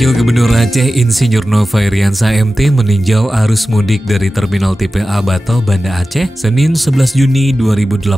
Wakil Gubernur Aceh Insinyur Nova Iriansa MT meninjau arus mudik dari Terminal Tipe A Bato, Banda Aceh, Senin 11 Juni 2018.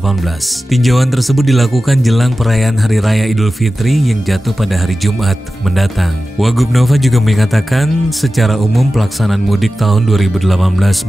Tinjauan tersebut dilakukan jelang perayaan Hari Raya Idul Fitri yang jatuh pada hari Jumat mendatang. Wagub Nova juga mengatakan secara umum pelaksanaan mudik tahun 2018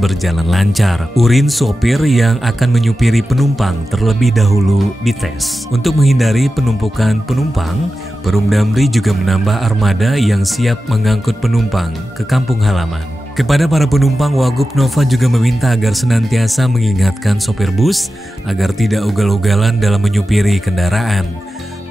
berjalan lancar. Urin sopir yang akan menyupiri penumpang terlebih dahulu dites. Untuk menghindari penumpukan penumpang, Perum Damri juga menambah armada yang siap mengangkut penumpang ke kampung halaman. Kepada para penumpang, Wagub Nova juga meminta agar senantiasa mengingatkan sopir bus agar tidak ugal-ugalan dalam menyupiri kendaraan.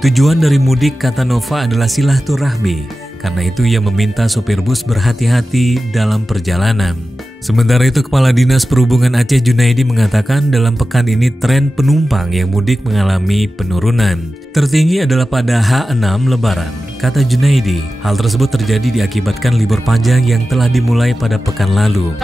Tujuan dari mudik, kata Nova, adalah silaturahmi. Karena itu ia meminta sopir bus berhati-hati dalam perjalanan. Sementara itu, Kepala Dinas Perhubungan Aceh Junaidi mengatakan dalam pekan ini tren penumpang yang mudik mengalami penurunan. Tertinggi adalah pada H6 Lebaran. Kata Junaidi, hal tersebut terjadi diakibatkan libur panjang yang telah dimulai pada pekan lalu.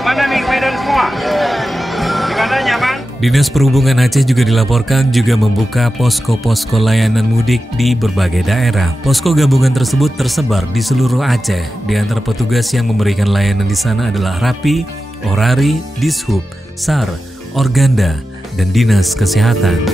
Mana nih Medan semua? Di mana nyaman? Dinas Perhubungan Aceh juga dilaporkan juga membuka posko-posko layanan mudik di berbagai daerah. Posko gabungan tersebut tersebar di seluruh Aceh. Di antara petugas yang memberikan layanan di sana adalah Rapi, Orari, Dishub, SAR, Organda, dan Dinas Kesehatan.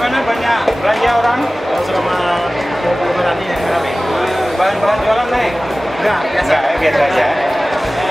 Alhamdulillah. Di mana banyak belanja orang? Selama 20 bulan ini yang rame. Bahan-bahan jualan naik? Enggak, biasa. Enggak, biasa aja.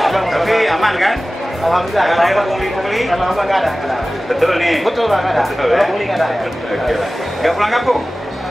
Bang, Tapi aman kan? Alhamdulillah. Kalau ada pungli-pungli? kalau apa enggak ada. enggak. Betul nih. Betul Bang, enggak ada. Betul ya? pungli enggak ada. Oke lah. Nggak pulang kampung?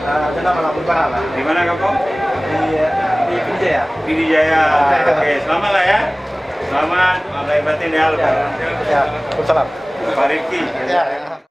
Eh, Sudah malam lebaran lah. Di mana kampung? Di di Pidijaya. Pidi Jaya. Oke, selamat lah ya. Selamat, Allah batin ya. Ya. Ya. Salam. Pak Rifki. Ya. ya.